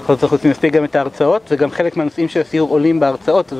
אנחנו רוצים להספיק גם את ההרצאות, וגם חלק מהנושאים של הסיור עולים בהרצאות,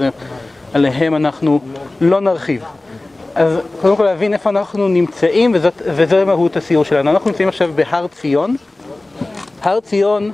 ועליהם אנחנו לא נרחיב. אז קודם כל להבין איפה אנחנו נמצאים, וזו מהות הסיור שלנו. אנחנו נמצאים עכשיו בהר ציון. הר ציון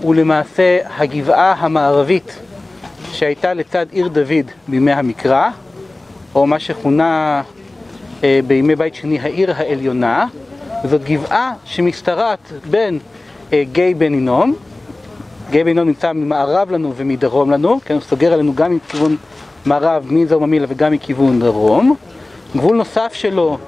הוא למעשה הגבעה המערבית שהייתה לצד עיר דוד בימי המקרא, או מה שכונה בימי בית שני העיר העליונה. זאת גבעה שמשתרעת בין גיא בן הינום, גיא בן הינום נמצא ממערב לנו ומדרום לנו, כן, הוא סוגר עלינו גם מכיוון מערב, מאזור ממילא וגם מכיוון דרום. גבול נוסף שלו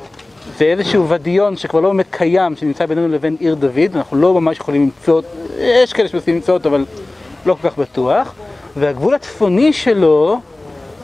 זה איזשהו ודיון שכבר לא באמת קיים, שנמצא בינינו לבין עיר דוד, אנחנו לא ממש יכולים למצוא, יש כאלה שמנסים למצוא אותו, אבל לא כל כך בטוח. והגבול הצפוני שלו,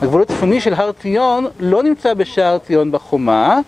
הגבול הצפוני של הר ציון, לא נמצא בשער ציון בחומה,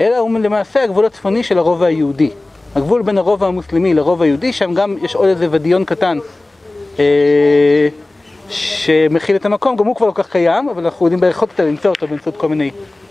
אלא הוא למעשה הגבול הצפוני של הרובע היהודי. הגבול בין הרובע המוסלמי לרובע היהודי, שם גם יש עוד איזה ודיון קטן שמכיל את המקום, גם הוא כבר לא כך קיים, אבל אנחנו יודעים בערך עוד יותר למצוא אותו באמצעות כל מיני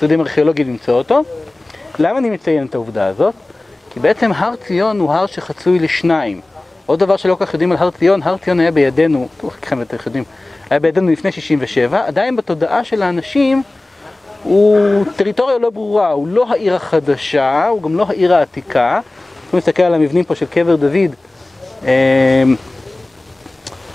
צדדים ארכיאולוגיים למצוא אותו. למה אני מציין את העובדה הזאת? כי בעצם הר ציון הוא הר שחצוי לשניים. עוד דבר שלא כל כך יודעים על הר ציון, הר ציון היה בידינו, חלקכם בטח יודעים, היה בידינו לפני 67, עדיין בתודעה של האנשים הוא טריטוריה לא ברורה, הוא לא העיר החדשה, הוא גם לא העיר העתיקה. אנחנו נסתכל על המבנים פה של קבר דוד,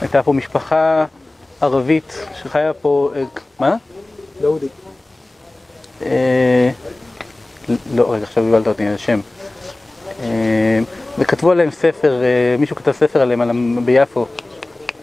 הייתה פה משפחה ערבית שחיה פה, מה? דאודי. לא, רגע, עכשיו הבלת אותי על השם. וכתבו עליהם ספר, מישהו כתב ספר עליהם ביפו,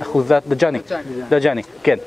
אחוזת, דג'אני, דג'אני, כן.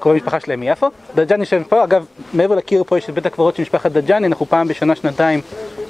קרובי משפחה שלהם מיפו. דג'אני יושב פה, אגב, מעבר לקיר פה יש את בית הקברות של משפחת דג'אני, אנחנו פעם בשנה, שנתיים,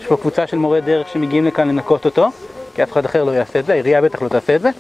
יש פה קבוצה של מורי דרך שמגיעים לכאן לנקות אותו, כי אף אחד אחר לא יעשה את זה, העירייה בטח לא תעשה את זה.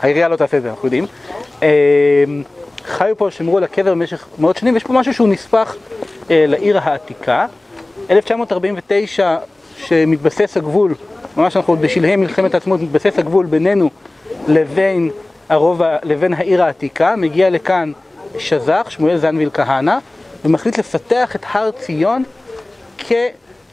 העירייה לא תעשה את זה, אנחנו יודעים. חיו פה, שמרו על הקבר במשך מאות שנים, ויש פה משהו שהוא נספח לעיר העתיקה. 1949, שמתבסס הגבול, ממש אנחנו עוד בשלהי מלחמת העצמאות, מתבסס הגבול בינינו לבין הרובע, לבין העיר העתיקה, מגיע לכאן שזח, שמואל זנביל כהנא, ומחליט לפתח את הר ציון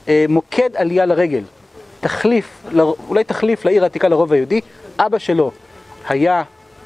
כמוקד עלייה לרגל. תחליף, אולי תחליף לעיר העתיקה לרובע היהודי. אבא שלו היה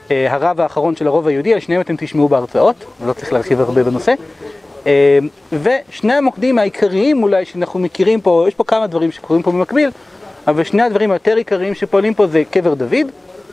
הרב האחרון של הרובע היהודי, על שניהם אתם תשמעו בהרצאות, לא צריך להרחיב הרבה בנושא. ושני המוקדים העיקריים אולי שאנחנו מכירים פה, יש פה כמה דברים שקורים פה במקביל, אבל שני הדברים היותר עיקריים שפועלים פה זה קבר דוד,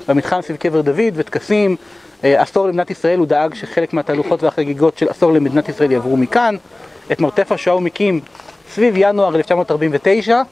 במתחם סביב קבר דוד וטקסים, עשור למדינת ישראל הוא דאג שחלק מהתהלוכות והחגיגות של עשור למדינת ישראל יעברו מכאן, את מרתף השואה הוא מקים סביב ינואר 1949,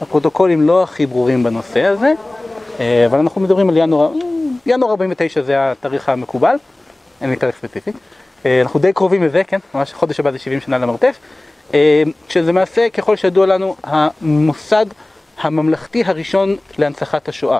הפרוטוקולים לא הכי ברורים בנושא הזה, אבל אנחנו מדברים על ינואר, ינואר 49 זה התאריך המקובל, אין לי תאריך ספציפי, אנחנו די קרובים לזה, כן, ממש חודש הבא זה 70 שנה למרתף, שזה מעשה ככל שידוע לנו המוסד הממלכתי הראשון להנצחת השואה.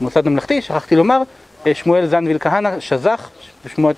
מוסד ממלכתי, שכחתי לומר, שמואל זנביל כהנא, שזח,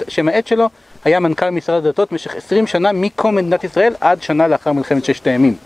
שם העט שלו, היה מנכ"ל משרד הדתות במשך 20 שנה מקום מדינת ישראל עד שנה לאחר מלחמת ששת הימים.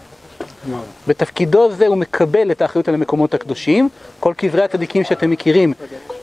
בתפקידו זה הוא מקבל את האחריות על המקומות הקדושים, כל קברי הצדיקים שאתם מכירים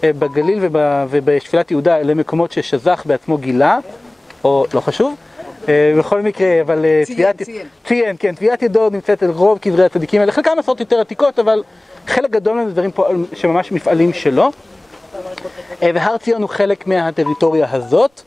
בגליל ובשפילת יהודה אלה מקומות ששזח בעצמו גילה, או לא חשוב, בכל מקרה, אבל ציין, ציין. ציין, כן, טביעת ידו נמצאת על רוב קברי הצדיקים האלה, חלקם עשרות יותר עתיקות, אבל חלק גדול מהם זה דברים פה שממש מפעלים שלו. והר ציון הוא חלק מהטריטוריה הזאת,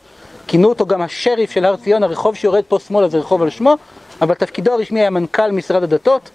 כינו אותו גם השריף של הר ציון, הרחוב שיורד פה שמאלה זה רחוב על שמו, אבל תפקידו הרשמי היה מנכ"ל משרד הדתות,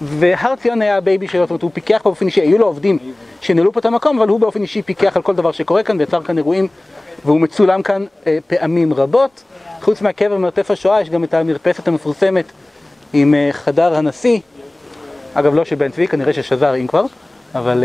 והר ציון היה הבייבי שלו, זאת אומרת הוא פיקח באופן אישי, היו לו עובדים שנעלו פה את המקום, אבל הוא באופן אישי פיקח על כל דבר שקורה כאן ויצר כאן אירועים, והוא מצולם כאן פעמים רבות. חוץ מהקבר במרתף השואה יש גם את המרפסת המפורסמת עם חדר הנשיא, אגב לא של בן צבי, כנראה ששזר אם כבר, אבל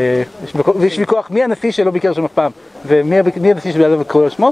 יש ויכוח מי הנשיא שלא ביקר שם אף פעם, ומי הנשיא שבעליו קראו לו שמו.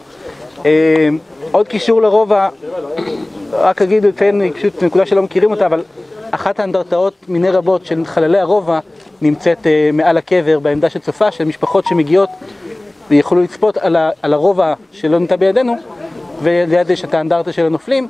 עוד קישור לרובע, רק אגיד, אציין פשוט נקודה שלא מכירים אותה, אבל אחת האנדרטאות מיני רבות של חללי הרובע נמצאת מעל הקבר בעמדה של צופה, של משפחות שמגיעות ויכולו לצפות על, על הרובע שלא נמצא בידינו, וליד יש את האנדרטה של הנופלים.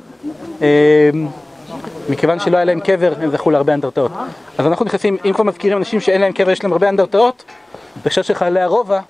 מכיוון שלא היה להם קבר, הם זכו להרבה אנדרטאות. אז אנחנו נכנסים, אם כבר מזכירים אנשים שאין להם קבר, יש להם הרבה אנדרטאות, בהקשר של חללי הרובע,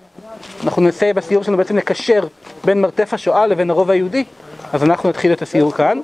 אנחנו ננסה בסיור שלנו בעצם לקשר בין מרתף השואה לבין הרובע היהודי, אז אנחנו נתחיל את הסיור כאן.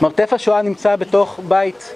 מרתף השואה נמצא בתוך בית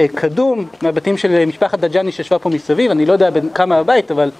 אה, קדום מהבתים של משפחת דג'אני שישבה פה מסביב, אני לא יודע בין כמה הבית, אבל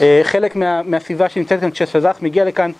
אה, חלק מה, מהסביבה שנמצאת כאן כשסזך מגיע לכאן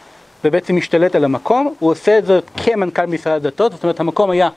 ובעצם משתלט על המקום, הוא עושה את זה כמנכ"ל משרד הדתות, זאת אומרת המקום היה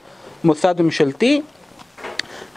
מוסד ממשלתי,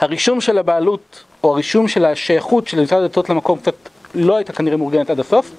הרישום של הבעלות או הרישום של השייכות של משרד הדתות למקום קצת לא הייתה כנראה מאורגנת עד הסוף.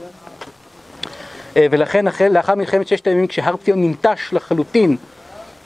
אה, ולכן לאחר מלחמת ששת הימים כשהר ציון ננטש לחלוטין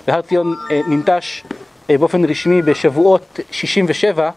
והר ציון אה, ננטש אה, באופן רשמי בשבועות 67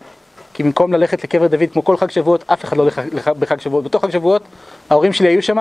כי במקום ללכת לקבר דוד כמו כל חג שבועות אף אחד לא הולך בחג שבועות. בתוך חג שבועות ההורים שלי היו שם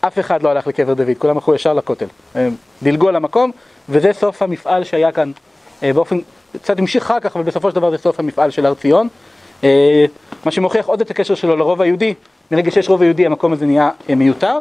אף אחד לא הלך לקבר דוד. כולם הלכו ישר לכותל. דילגו על המקום וזה סוף המפעל שהיה כאן באופן קצת המשיך אחר כך אבל בסופו של דבר זה סוף המפעל של הר ציון. מה שמוכיח עוד את הקשר שלו לרוב היהודי מרגע שיש רוב היהודי המקום הזה נהיה מיותר.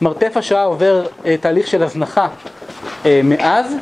מרתף השואה עובר תהליך של הזנחה מאז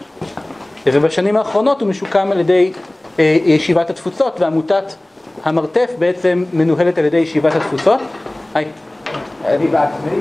ובשנים האחרונות הוא משוקם על ידי אה, ישיבת התפוצות ועמותת המרתף בעצם מנוהלת על ידי ישיבת התפוצות. אני בעצמי,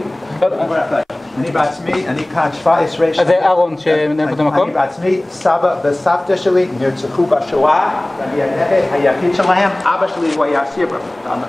אני בעצמי, אני כאן 17 שנה. אז זה אהרון שמנהל פה את המקום? אני בעצמי, סבא וסבתא שלי נרצחו בשואה, ואני הנכד היחיד שלהם, אבא שלי הוא היה אסיר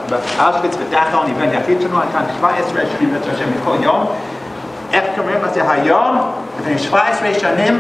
באושוויץ ודכאו, אני בן יחיד שלנו, אני כאן 17 שנים מתרשם מכל יום. איך קוראים לזה היום? לפני 17 שנים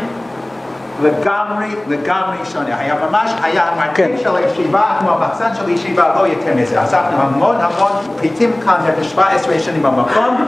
לגמרי, לגמרי שונה. היה ממש, היה המרכיב כן. של הישיבה, כמו המחסן של הישיבה, לא יותר מזה. אספנו המון המון פריטים כאן, יש 17 שנים במקום,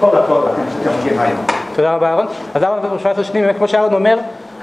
כל הכל לכם שאתם מגיעים היום. תודה רבה אהרון. אז אהרון עבר 17 שנים, באמת כמו שאהרון אומר,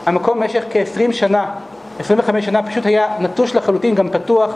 המקום במשך כ-20 שנה, 25 שנה פשוט היה נטוש לחלוטין, גם פתוח.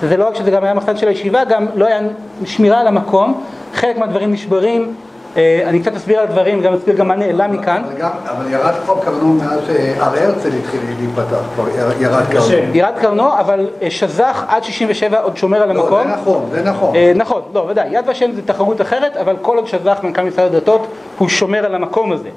וזה לא רק שזה גם היה מחסן של הישיבה, גם לא היה שמירה על המקום. חלק מהדברים נשברים, אני קצת אסביר על הדברים, גם אסביר גם מה נעלם מכאן. אבל ירד כבר קרנו מאז שהר הרצל התחיל להיפתח, כבר ירד קרנו. ירד קרנו, אבל אה, שזך עד 67 עוד שומר על המקום. לא, זה נכון, זה נכון. אה, נכון, לא, ודאי, יד ושם זה תחרות אחרת, אבל כל עוד שזך מנכ"ל משרד הדתות, הוא שומר על המקום הזה.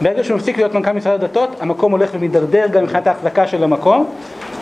ברגע שהוא מפסיק להיות מנכ"ל משרד הדתות, המקום הולך ומידרדר גם מבחינת ההחזקה של המקום.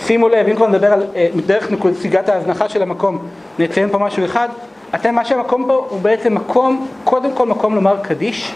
שימו לב, אם כבר נדבר על דרך נסיגת ההזנחה של המקום, נציין פה משהו אחד. אתם, מה שהמקום פה הוא בעצם מקום, קודם כל מקום לומר קדיש.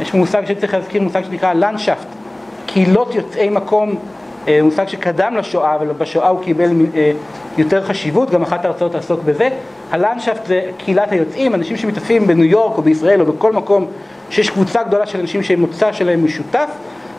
יש מושג שצריך להזכיר, מושג שנקרא לנדשפט, קהילות יוצאי מקום, אה, מושג שקדם לשואה, אבל בשואה הוא קיבל אה, יותר חשיבות, גם אחת ההרצאות תעסוק בזה. הלנדשפט זה קהילת היוצאים, אנשים שמתעסקים בניו יורק או בישראל או בכל מקום שיש קבוצה גדולה של אנשים שמוצא שלהם משותף,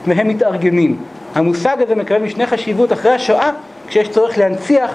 והם מתארגנים. המושג הזה מקבל משנה חשיבות אחרי השואה, כשיש צורך להנציח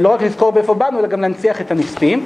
לא רק לזכור באיפה באנו, אלא גם להנציח את הנספים.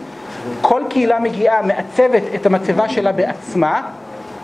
כל קהילה מגיעה, מעצבת את המצבה שלה בעצמה.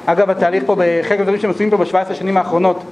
אגב, התהליך פה, בחלק מהדברים שהם עושים פה בשבע עשרה שנים האחרונות,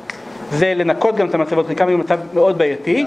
זה לנקות גם את המצבות, חלקם היו במצב מאוד בעייתי.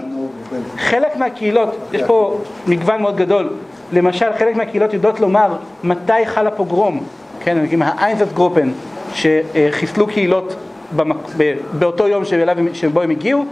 חלק מהקהילות, יש פה מגוון מאוד גדול, למשל חלק מהקהילות יודעות לומר מתי חל הפוגרום, כן, נגיד האיינזס גרופן, שחיסלו קהילות במק... באותו יום שבו הם הגיעו,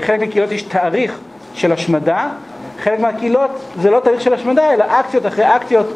חלק מהקהילות יש תאריך של השמדה, חלק מהקהילות זה לא תהליך של השמדה, אלא אקציות אחרי אקציות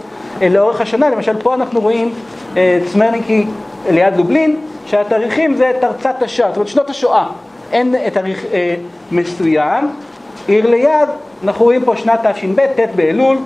אה, לאורך השנה. למשל, פה אנחנו רואים אה, צמרניקי ליד לובלין, שהתאריכים זה תרצת השואה, זאת אומרת שנות השואה. אין תאריך אה, מסוים. עיר ליד, אנחנו רואים פה שנת תש"ב, ט' באלול,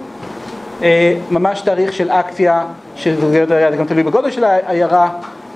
אה, ממש תאריך של אקציה, שזה גם תלוי בגודל של העיירה,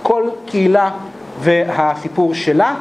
כל קהילה והסיפור שלה,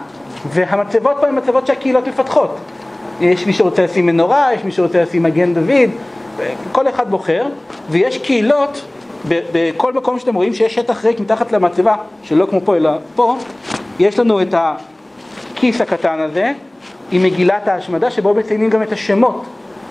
והמצבות פה הן מצבות שהקהילות מפתחות. יש מי שרוצה לשים מנורה, יש מי שרוצה לשים מגן דוד, כל אחד בוחר, ויש קהילות, בכל מקום שאתם רואים שיש שטח ריק מתחת למצבה, שלא כמו פה אלא פה, יש לנו את הכיס הקטן הזה, עם מגילת ההשמדה, שבו מציינים גם את השמות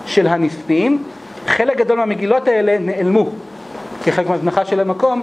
של הנספים. חלק גדול מהמגילות האלה נעלמו כחלק מהזנחה של המקום,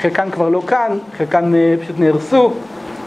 חלקן כבר לא כאן, חלקן אה, פשוט נהרסו,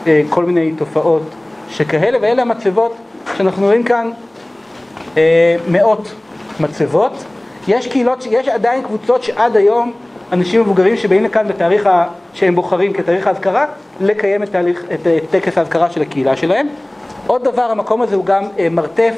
אה, כל מיני תופעות שכאלה, ואלה המצבות שאנחנו רואים כאן מאות מצבות. יש קהילות, יש עדיין קבוצות שעד היום אנשים מבוגרים שבאים לכאן בתאריך ה... שהם בוחרים כתאריך האזכרה, לקיים את, תהליך, את, את טקס האזכרה של הקהילה שלהם. עוד דבר, המקום הזה הוא גם אה, מרתף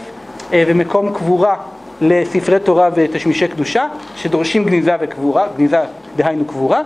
אה, ומקום קבורה לספרי תורה ותשמישי קדושה, שדורשים גניזה וקבורה, גניזה דהיינו קבורה,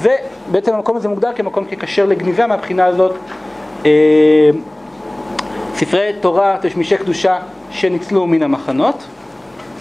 ובעצם המקום הזה מוגדר כמקום ככשר לגניזה מהבחינה הזאת. אה, ספרי תורה, תשמישי קדושה שניצלו מן המחנות.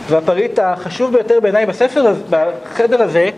והפריט החשוב ביותר בעיניי בספר, בחדר הזה,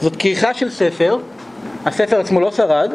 זאת כריכה של ספר, הספר עצמו לא שרד,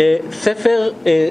אה, ספר אה,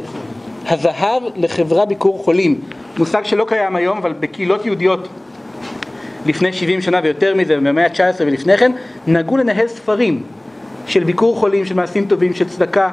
הזהב לחברה ביקור חולים מושג שלא קיים היום, אבל בקהילות יהודיות לפני 70 שנה ויותר מזה, במאה ה-19 ולפני כן, נהגו לנהל ספרים של ביקור חולים, של מעשים טובים, של צדקה,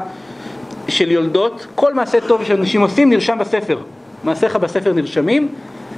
של יולדות. כל מעשה טוב שאנשים עושים נרשם בספר. מעשיך בספר נרשמים.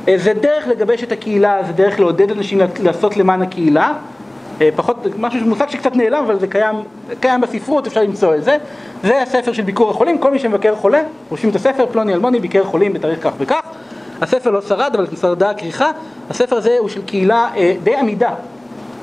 אה, זה דרך לגבש את הקהילה, זה דרך לעודד אנשים לעשות למען הקהילה. אה, פחות, משהו, מושג שקצת נעלם, אבל זה קיים, קיים בספרות, אפשר למצוא את זה. זה הספר של ביקור החולים, כל מי שמבקר חולה, רושמים את הספר, פלוני אלמוני ביקר חולים בתאריך כך וכך. הספר לא שרד, אבל שרדה הכריכה. הספר הזה הוא של קהילה אה, די עמידה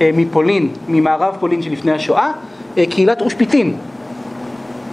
מפולין, ממערב פולין שלפני השואה, אה, קהילת אושפיצין.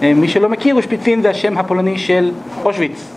מי שלא מכיר, אושפיצין זה השם הפולני של אושוויץ.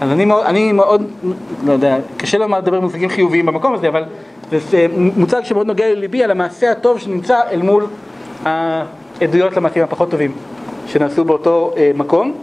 אז אני מאוד, אני מאוד, לא יודע, קשה לומר לדבר במושגים חיוביים במקום הזה, אבל זה מוצג שמאוד נוגע לליבי על המעשה הטוב שנמצא אל מול העדויות למעשים הפחות טובים שנעשו באותו אה, מקום.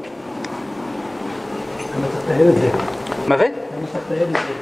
מה זה?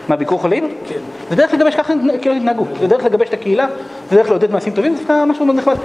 מה, ביקור חולים? כן. זה דרך לגבש ככה כאילו התנהגו, זה דרך לגבש את הקהילה, זה דרך לעודד מעשים טובים, זה דווקא משהו מאוד נחמד.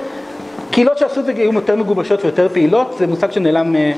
קהילות שעשו את זה היו יותר מגובשות ויותר פעילות, זה מושג שנעלם אה,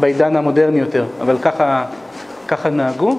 בעידן המודרני יותר, אבל ככה, ככה נהגו.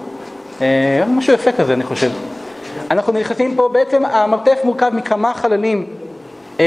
אה, משהו יפה כזה, אני חושב. אנחנו נכנסים פה, בעצם המרתף מורכב מכמה חללים. אה,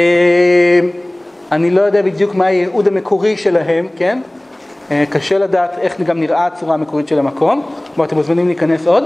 אני לא יודע בדיוק מה הייעוד המקורי שלהם, כן? אה, קשה לדעת איך גם נראה הצורה המקורית של המקום, כלומר אתם מוזמנים להיכנס עוד.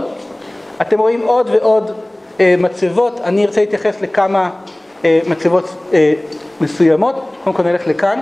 אתם רואים עוד ועוד מצבות, אני ארצה להתייחס לכמה מצבות מסוימות, קודם כל נלך לכאן,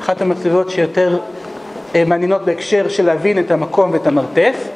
אחת המצבות שיותר מעניינות בהקשר של להבין את המקום ואת המרתף.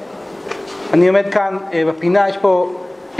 אני עומד כאן בפינה, יש פה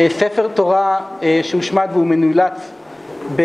ספר תורה שהושמד והוא מנולץ ב...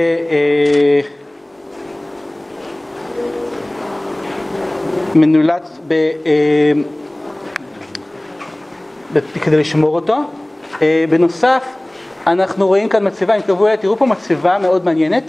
מנולץ ב, אה, כדי לשמור אותו. אה, בנוסף, אנחנו רואים כאן מצבה, אם תראו, תראו פה מצבה מאוד מעניינת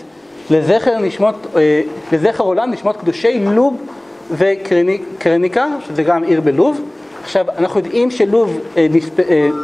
לזכר, נשמות, אה, לזכר עולם נשמות קדושי לוב וקרניקה, שזה גם עיר בלוב. עכשיו, אנחנו יודעים שלוב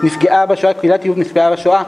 נפגעה בשואה, קהילת לוב נפגעה בשואה,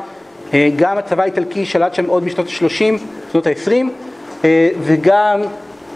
גם הצבא האיטלקי שלט שם עוד משנות ה-30, שנות ה-20, וגם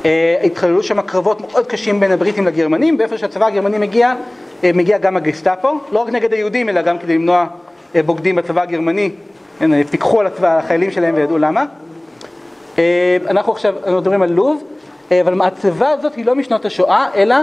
אה, התחוללו שם קרבות מאוד קשים בין הבריטים לגרמנים, ואיפה שהצבא הגרמני מגיע, אה, מגיע גם הגסטאפו, לא רק נגד היהודים, אלא גם כדי למנוע אה, בוגדים בצבא הגרמני, פיקחו על הצבא, החיילים שלהם וידעו למה. אנחנו עכשיו מדברים על לוב, אבל הצבא הזאת היא לא משנות השואה, אלא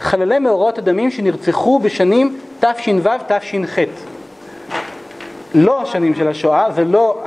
חללי מאורעות הדמים שנרצחו בשנים תש"ו, תש"ח. לא השנים של השואה, זה לא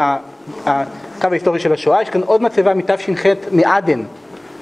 הקו ההיסטורי של השואה, יש כאן עוד מצבה מתש"ח מעדן.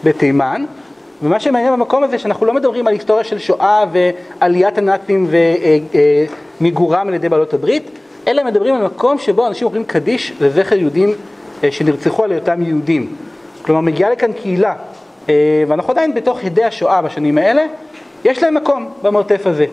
בתימן, ומה שמעניין במקום הזה שאנחנו לא מדברים על היסטוריה של שואה ועליית הנאצים ומיגורם על ידי בעלות הברית, אלא מדברים על מקום שבו אנשים אומרים קדיש לזכר יהודים אה, שנרצחו על היותם יהודים. כלומר מגיעה לכאן קהילה, אה, ואנחנו עדיין בתוך ידי השואה בשנים האלה, יש להם מקום במרתף הזה.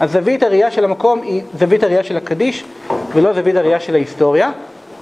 אז זווית הראייה של המקום היא זווית הראייה של הקדיש ולא זווית הראייה של ההיסטוריה.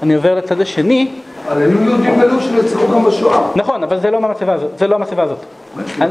אני עובר לצד השני. אבל היו יהודים בלוב שנרצחו גם בשואה. נכון, אבל זה לא מהמצבה הזאת. זה לא המצבה הזאת.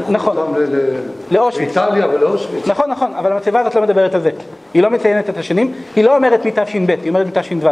נכון. לאושוויץ. לאיטליה ולאושוויץ. נכון, נכון, אבל המצבה הזאת לא מדברת על זה. היא לא מציינת את השנים, היא לא אומרת מתש"ב, היא אומרת מתש"ו.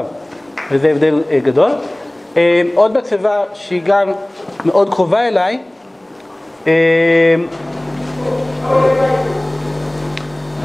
וזה הבדל אה, גדול. אה, עוד מצבה שהיא גם מאוד קרובה אליי, אה,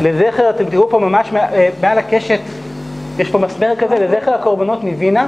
לזכר, אתם תראו פה ממש מעל הקשת, יש פה מסמר כזה, לזכר הקורבנות מווינה.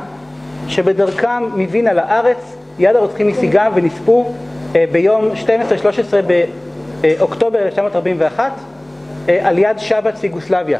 שבדרכם מווינה לארץ, יד הרוצחים מסיגם ונספו אה, ביום 12-13 באוקטובר 1941 אה, על יד שבץ יוגוסלביה.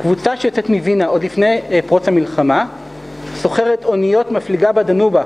קבוצה שיוצאת מווינה עוד לפני אה, פרוץ המלחמה, סוחרת אוניות מפליגה בדנובה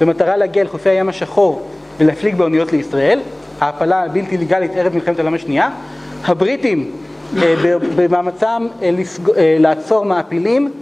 במטרה להגיע אל חופי הים השחור ולהפליג באוניות לישראל, העפלה הבלתי לגלית ערב מלחמת העולם השנייה. הבריטים במאמצם לעצור מעפילים,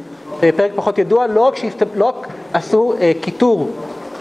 פרק פחות ידוע, לא רק, שהסתפ... לא רק עשו אה, קיטור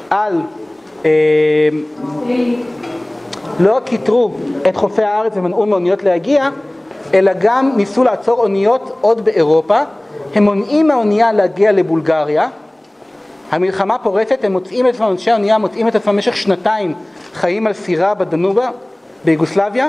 על, אה, לא קיטרו את חופי הארץ ומנעו מאוניות להגיע, אלא גם ניסו לעצור אוניות עוד באירופה, הם מונעים מהאונייה להגיע לבולגריה, המלחמה פורצת, הם מוצאים את עצמם, אנשי האונייה מוצאים את עצמם במשך שנתיים חיים על סירה בדנובה, ביוגוסלביה,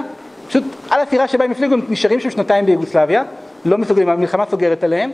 פשוט על הסירה שבה הם הפליגו, הם נשארים שם שנתיים ביוגוסלביה, לא מסוגלים, המלחמה סוגרת עליהם.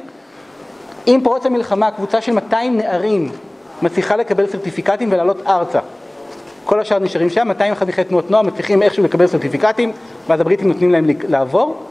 עם פרוץ המלחמה, קבוצה של 200 נערים מצליחה לקבל סרטיפיקטים ולעלות ארצה. כל השאר נשארים שם, 200 חניכי תנועות נוער מצליחים איכשהו לקבל סרטיפיקטים, ואז הבריטים נותנים להם לעבור.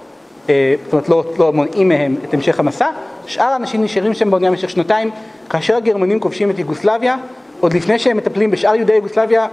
זאת אומרת לא, לא מונעים מהם את המשך המסע, שאר האנשים נשארים שם באונייה במשך שנתיים, כאשר הגרמנים כובשים את יוגוסלביה, עוד לפני שהם מטפלים בשאר יהודי יוגוסלביה,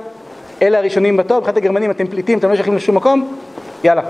אלה הראשונים בתור, מבחינת הגרמנים אתם פליטים, אתם לא שייכים לשום מקום, יאללה.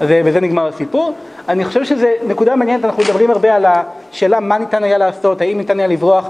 אז בזה נגמר הסיפור. אני חושב שזו נקודה מעניינת, אנחנו מדברים הרבה על השאלה מה ניתן היה לעשות, האם ניתן היה לברוח.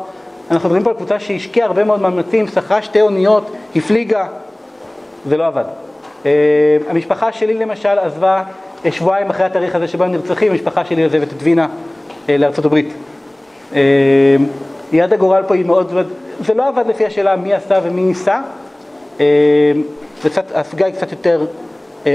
אנחנו מדברים פה על קבוצה שהשקיעה הרבה מאוד מאמצים, שכרה שתי אוניות, הפליגה, זה לא עבד. המשפחה שלי למשל עזבה שבועיים אחרי התאריך הזה שבו הם נרצחים, המשפחה שלי עוזבת את וינה לארצות הברית. יד הגורל פה היא מאוד, זה לא עבד לפי השאלה מי עשה ומי ניסה, הסוגיה היא קצת יותר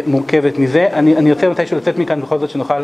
מורכבת מזה. אני, אני רוצה מתישהו לצאת מכאן בכל זאת שנוכל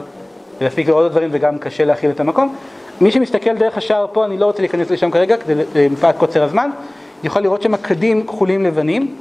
להספיק לראות דברים וגם קשה להכיל את המקום. מי שמסתכל דרך השער פה, אני לא רוצה להיכנס לשם כרגע, מפאת קוצר הזמן, יכול לראות שם קדים כחולים לבנים.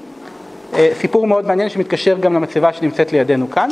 סיפור מאוד מעניין שמתקשר גם למצבה שנמצאת לידינו כאן.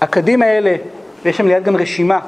הקדים האלה, ויש שם ליד גם רשימה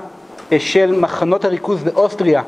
של מחנות הריכוז באוסטריה,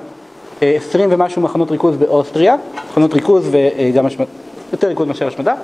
20 ומשהו מחנות ריכוז באוסטריה, מחנות ריכוז וגם השמדה, יותר ריכוז מאשר השמדה.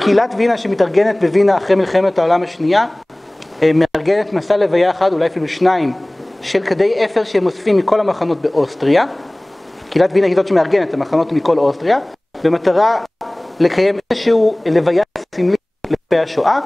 קהילת וינה שמתארגנת בווינה אחרי מלחמת העולם השנייה, מארגנת מסע לוויה אחד, אולי אפילו שניים, של כדי אפר שהם אוספים מכל המחנות באוסטריה. קהילת וינה היא זאת שמארגנת את המחנות מכל אוסטריה, במטרה לקיים איזשהו לוויה סמלית לפי השואה.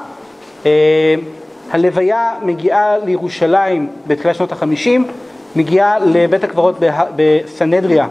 הלוויה מגיעה לירושלים בתחילת שנות החמישים, מגיעה לבית הקברות בסנהדריה,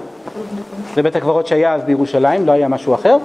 זה בית הקברות שהיה אז בירושלים, לא היה משהו אחר,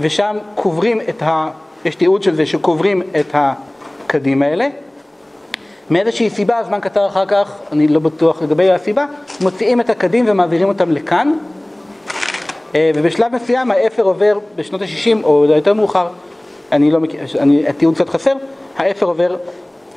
ושם קוברים את ה... יש תיעוד של זה שקוברים את הקדים האלה. מאיזושהי סיבה, זמן קצר אחר כך, אני לא בטוח לגבי הסיבה, מוציאים את הקדים ומעבירים אותם לכאן, ובשלב מסוים האפר עובר בשנות ה-60 או יותר מאוחר, אני לא מכיר, התיעוד קצת חסר, האפר עובר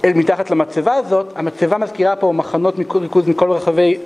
אל מתחת למצבה הזאת, המצבה מזכירה פה מחנות ריכוז מכל רחבי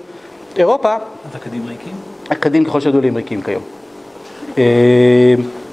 אירופה. אז הקדים ריקים? הקדים ככל שידעו לי הם ריקים כיום.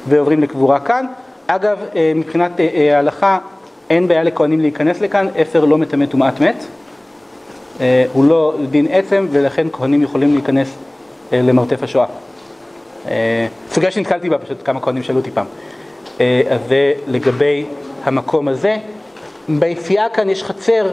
ועוברים לקבורה כאן. אגב, מבחינת ההלכה, אין בעיה לכהנים להיכנס לכאן, אפר לא מטמא טומאת מת. הוא לא דין עצם, ולכן כהנים יכולים להיכנס למרתף השואה. סוגיה שנתקלתי בה, פשוט כמה כהנים שאלו אותי פעם. אז זה לגבי המקום הזה. ביציאה כאן יש חצר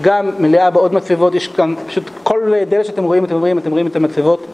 גם מלאה בעוד מצבות, יש כאן פשוט כל דלת שאתם רואים, אתם רואים, אתם רואים את המצבות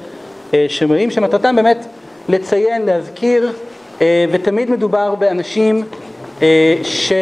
שמראים שמטרתם באמת לציין, להזכיר, ותמיד מדובר באנשים ש...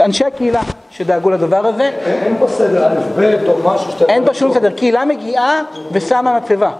אנשי הקהילה שדאגו לדבר הזה. אין פה סדר א' ב' או משהו שאתה... אין פה שום סדר, קהילה מגיעה ושמה מצבה.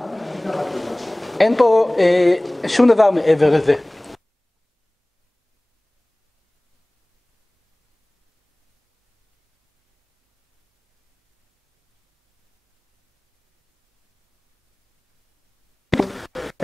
אין פה אה, שום דבר מעבר לזה.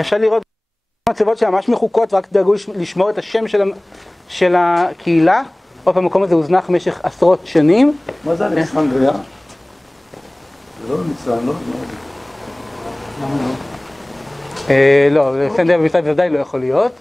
אפשר לראות מצבות שממש מחוקות ורק דאגו לשמור את השם של, של הקהילה. עוד פעם, המקום הזה הוזנח במשך עשרות שנים. מה זה אלכסנדריה? זה לא במצרים, לא? אה, לא, אלכסנדריה במצרים ודאי לא יכול להיות.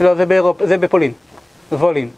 לא, זה באירופה, זה בפולין, וולין.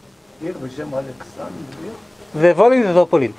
עיר בשם אלכסנדריה? זה אזור פולין.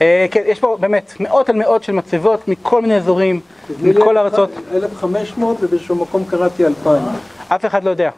אה, כן, יש פה באמת מאות על מאות של מצבות מכל מיני אזורים, מכל הארצות. 1500 ובאיזשהו מקום קראתי 2000. אף אחד לא יודע.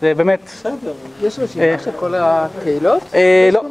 זה באמת... בסדר. יש רשימה של כל הקהילות? אה, לא?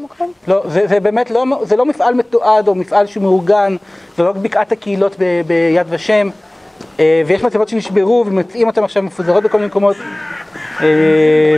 לא, זה, זה באמת לא, זה לא מפעל מתועד או מפעל שהוא מאורגן, זה לא בקעת הקהילות ביד ושם, אה, ויש מצבות שנשברו ומוצאים אותן עכשיו מפוזרות בכל מיני מקומות. אה,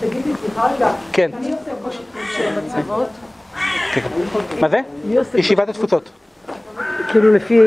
תגידי, סליחה רגע, כן, מה זה? ישיבת התפוצות. כאילו לפי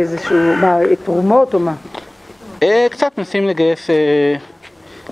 איזשהו, מה, תרומות או מה? אה, קצת מנסים לגייס, אה,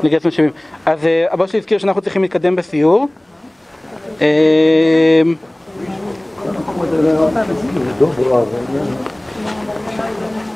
לגייס משאבים. אז אה, הבוס שלי הזכיר שאנחנו צריכים להתקדם בסיור.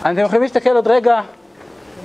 אתם יכולים להסתכל עוד רגע,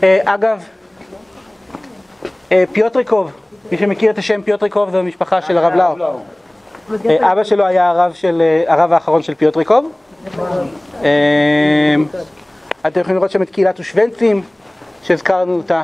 אגב, פיוטריקוב, מי שמכיר את השם פיוטריקוב זו המשפחה של הרב לאו. אה, אבא שלו היה הרב, של, אה, הרב האחרון של פיוטריקוב. אה, אתם יכולים לראות שם את קהילת השוונצים, שהזכרנו אותה,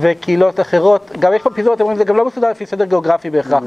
וקהילות אחרות. גם יש פה פיזור, אתם רואים, זה גם לא מסודר לפי סדר גיאוגרפי בהכרח.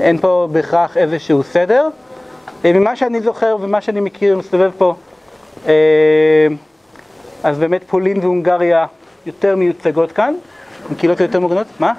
אין פה בהכרח איזשהו סדר. ממה שאני זוכר ומה שאני מכיר, מסתובב פה, אז באמת פולין והונגריה יותר מיוצגות כאן, הן קהילות יותר מוגנות. מה?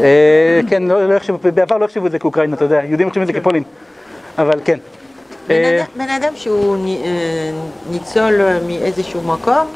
אה, כן, לא לא בעבר לא יחשבו את זה כאוקראינה, אתה יודע, יהודים יחשבו את זה כפולין, אבל כן. בן אה, אדם- שהוא אה, ניצול מאיזשהו מקום,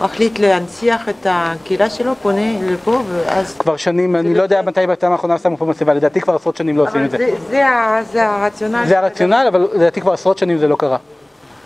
מחליט להנציח את הקהילה שלו, פונה לפה, ואז... כבר שנים, אני לא יודע מתי בפעם האחרונה שמו פה מצבה, לדעתי כבר עשרות שנים לא עושים אבל את זה. זה- זה הרציונל. זה הרציונל, אבל לדעתי כבר עשרות שנים זה לא קרה.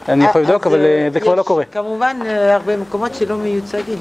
אני יכול לבדוק, אבל זה כבר לא קורה. כמובן הרבה מקומות שלא מיוצגים,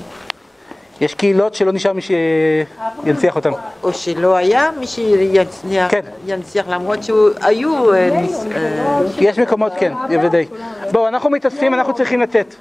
יש קהילות שלא נשאר מי שינציח אותם. או שלא היה מי שינציח, כן. ינציח למרות שהיו... אה, אה, יש מקומות, כן, ודאי. בואו, אנחנו מתאספים, אנחנו צריכים לצאת.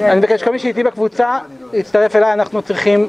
אני מבקש, כל מי שאיתי בקבוצה, להצטרף אליי, אנחנו צריכים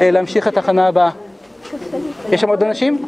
אה, להמשיך לתחנה הבאה. יש שם עוד אנשים?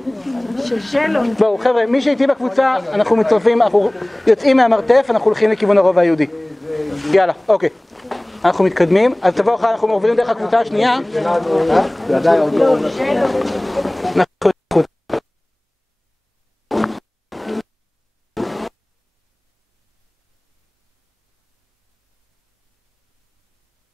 בואו, חבר'ה, מי שאיתי בקבוצה, אנחנו מצטרפים, אנחנו יוצאים מהמרתף, אנחנו הולכים לכיוון הרובע היהודי. יאללה, אוקיי. אנחנו מתקדמים, אז תבואו אחר, אנחנו עוברים דרך הקבוצה השנייה.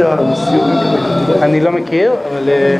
שהנשיאות... אני לא מכיר, אבל... אה,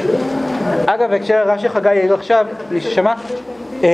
אגב, בהקשר רש"י חגי העיר עכשיו, מי ששמע, אה,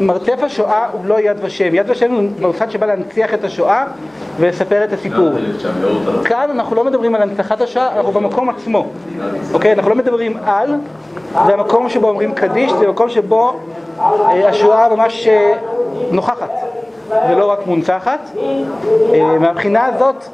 מרתף השואה הוא לא יד ושם. יד ושם הוא מוסד שבא להנציח את השואה ולספר את הסיפור. כאן אנחנו לא מדברים על הנצחת השואה, אנחנו במקום עצמו. אוקיי? אנחנו לא מדברים על, זה המקום שבו אומרים קדיש, זה מקום שבו אה, השואה ממש נוכחת, ולא רק מונצחת. מהבחינה הזאת,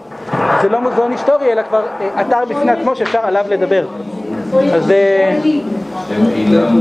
זה לא מוזיאון היסטורי, אלא כבר אה, אתר בפני עצמו שאפשר עליו לדבר. אז זה,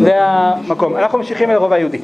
זה המקום. אנחנו ממשיכים אל הרובע היהודי.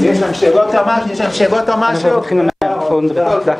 יש להם שאלות משהו? יש להם שאלות על אנחנו? מתחילים אנחנו נדבר. תודה.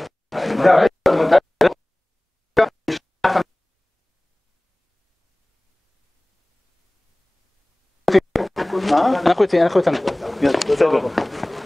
אנחנו יוצאים, אנחנו יצאנו.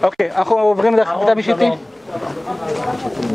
אוקיי, אנחנו עוברים לדרך כתב איש איתי.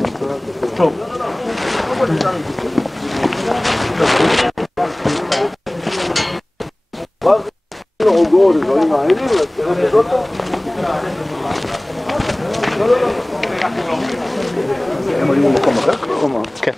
כן.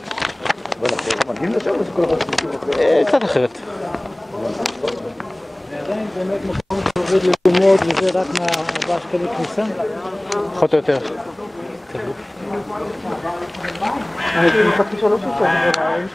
אה, קצת אחרת. עובד לתרומות וזה רק מהארבעה שקלים כניסה? פחות או יותר.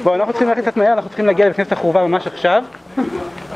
בואו, אנחנו צריכים ללכת קצת מהר, אנחנו צריכים להגיע לבית כנסת החורבה ממש עכשיו.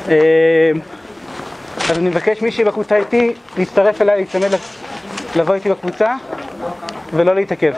אה, אז אני מבקש מי שבקבוצה איתי, להצטרף אליי, להצטמד, ל- לבוא איתי בקבוצה ולא להתעכב.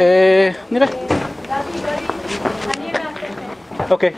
אה, נראה. אוקיי.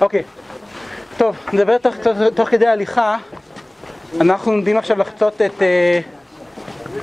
אוקיי. טוב, נדבר תוך, כדי ההליכה. אנחנו עומדים עכשיו לחצות את, אה,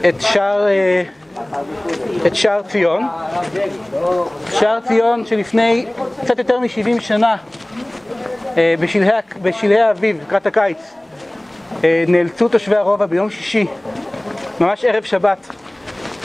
את שער, אה, את שער ציון. שער ציון שלפני קצת יותר מ-70 שנה, אה, בשלהי, בשלהי האביב, לקראת הקיץ, נאלצו תושבי הרובע ביום שישי, ממש ערב שבת,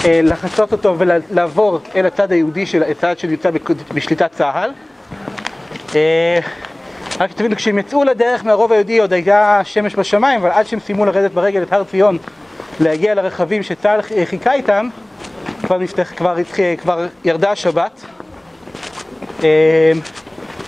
לחצות אותו ולעבור אל הצד היהודי של הצד שנמצא בשליטת צה"ל. רק שתבינו, כשהם יצאו לדרך מהרוב היהודי עוד הייתה שמש בשמיים, אבל עד שהם סיימו לרדת ברגל את הר ציון, להגיע לרכבים שצה"ל חיכה איתם, כבר, נפתח, כבר, כבר ירדה השבת. אה,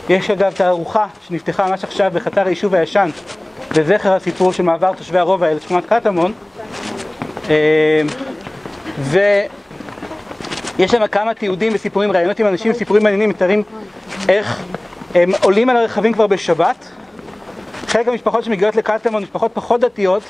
יש אגב תערוכה שנפתחה ממש עכשיו בחצר היישוב הישן, לזכר הסיפור של מעבר תושבי הרובע אל שכונת קטמון. אה, ויש שם כמה תיעודים וסיפורים, ראיונות עם אנשים, סיפורים מעניינים, מתארים איך הם עולים על הרכבים כבר בשבת. חלק מהמשפחות שמגיעות לקטמון, משפחות פחות דתיות,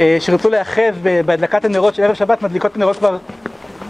אה, שרצו להיאחז בהדלקת הנרות של ערב שבת, מדליקות הנרות כבר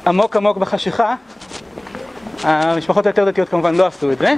עמוק עמוק בחשיכה. המשפחות היותר דתיות כמובן לא עשו את זה,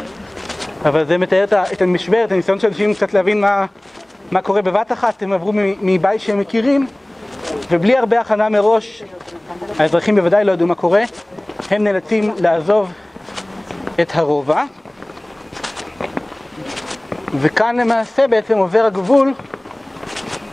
אבל זה מתאר את המשבר, את הניסיון של אנשים קצת להבין מה, מה קורה בבת אחת, הם עברו מבית שהם מכירים, ובלי הרבה הכנה מראש, האזרחים בוודאי לא ידעו מה קורה, הם נאלצים לעזוב את הרובע. וכאן למעשה בעצם עובר הגבול,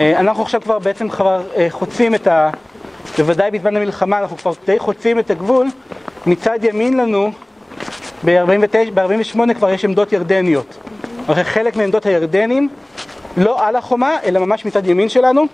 אה, אנחנו עכשיו כבר בעצם כבר אה, חוצים את ה... בוודאי בזמן המלחמה אנחנו כבר די חוצים את הגבול, מצד ימין לנו ב-48 כבר יש עמדות ירדניות. הרי חלק מעמדות הירדנים לא על החומה, אלא ממש מצד ימין שלנו.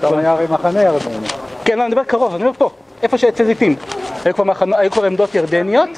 שם היה הרי מחנה ירדני. כן, לא, אני מדבר קרוב, אני אומר פה, איפה שעצי זיתים. היו כבר, מחנו, היו כבר עמדות ירדניות,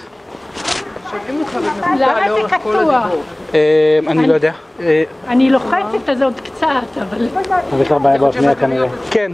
למה זה קטוע? אה, אני לא יודע. אה, אני לוחצת אז עוד קצת, אבל... אבל יש לך בעיה באוזניה כנראה. כן.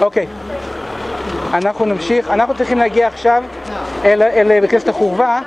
אוקיי. אנחנו נמשיך, אנחנו צריכים להגיע עכשיו אל, אל בית כנסת החורבה,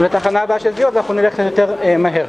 לתחנה הבאה של זיו, ואנחנו נלך יותר אה, מהר.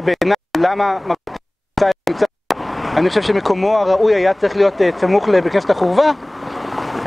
בעיניי, למה מקצה נמצא, אני חושב שמקומו הראוי היה צריך להיות אה, סמוך לבית כנסת החורבה,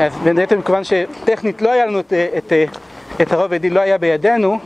אז בעצם מכיוון שטכנית לא היה לנו את, אה, את, אה, את הרוב היהודי, לא היה בידינו,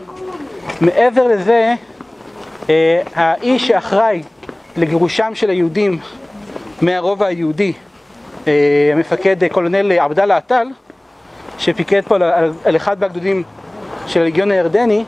מעבר לזה, האיש שאחראי לגירושם של היהודים מהרובע היהודי, המפקד קולונל עבדאללה עטל, שפיקד פה על, על אחד מהגדודים של הלגיון הירדני,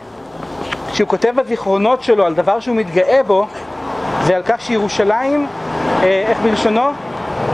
כשהוא כותב בזיכרונות שלו על דבר שהוא מתגאה בו, זה על כך שירושלים, אה, איך בלשונו?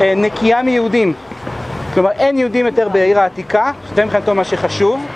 אה, נקייה מיהודים. כלומר, אין יהודים יותר בעיר העתיקה, שזה מבחינתו מה שחשוב.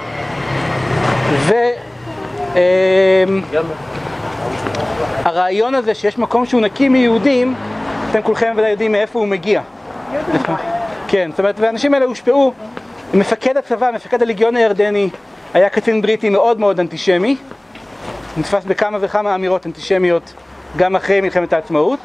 ו... אה, הרעיון הזה שיש מקום שהוא נקי מיהודים, אתם כולכם ודאי יודעים מאיפה הוא מגיע. כן, זאת אומרת, והאנשים האלה הושפעו. מפקד הצבא, מפקד הלגיון הירדני, היה קצין בריטי מאוד מאוד אנטישמי. נתפס בכמה וכמה אמירות אנטישמיות גם אחרי מלחמת העצמאות.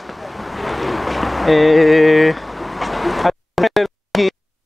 אה,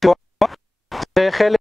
לא חלק,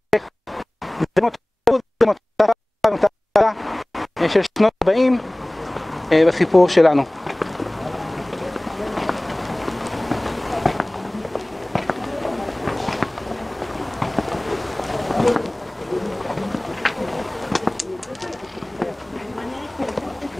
של שנות 40 אה, בסיפור שלנו.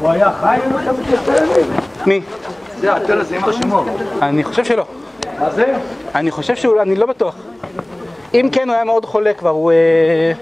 הוא היה חי במלחמת ששת הימים? מי? זה התל הזה עם השמות. אני חושב שלא. מה זה? אני חושב שהוא, אני לא בטוח. אם כן, הוא היה מאוד חולה כבר, הוא אה,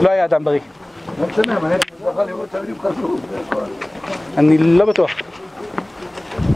לא היה אדם בריא. לא משנה, הכל. אני לא בטוח.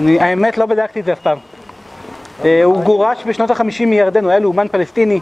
אני האמת לא בדקתי את זה אף פעם. אה, הוא גורש בשנות ה-50 מירדן, הוא היה לאומן פלסטיני,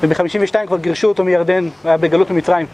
וב-52 כבר גירשו אותו מירדן, הוא היה בגלות במצרים.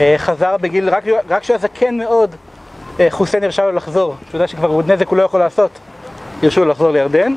אה, חזר בגיל, רק כשהוא היה זקן מאוד, חוסיין הרשה לו לחזור. אתה יודע שכבר עוד נזק הוא לא יכול לעשות. הרשו לו לחזור לירדן.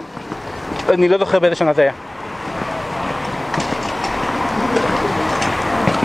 אני לא זוכר באיזה שנה זה היה.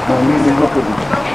מאמין לא.